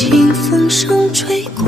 听风声吹过，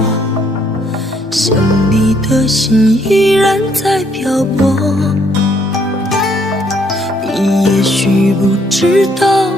想你的心依然在漂泊。你也许不知道，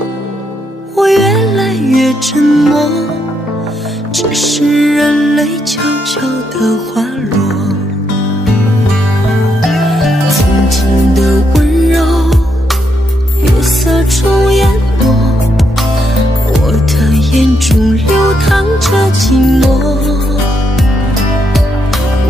我越来越沉默，只是人泪悄悄的滑落。曾经的温柔，月色中淹没。眼中流淌着寂寞。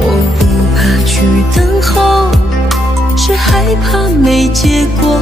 我不怕去等候，只害怕没结果，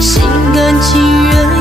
心甘情愿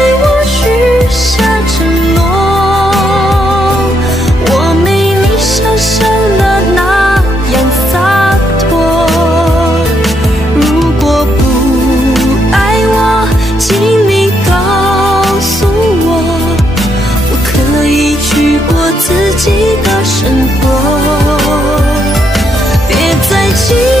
心。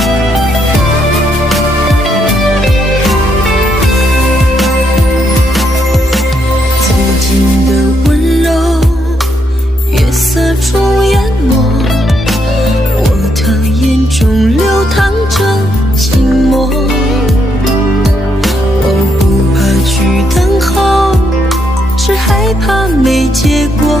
害怕没结果，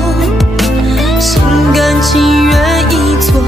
心甘情愿一错。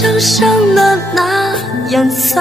想象的那样洒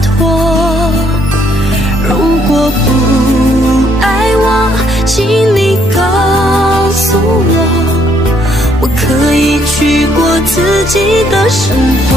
脱。如果不爱我，请你告诉我，我可以去过自己的生活。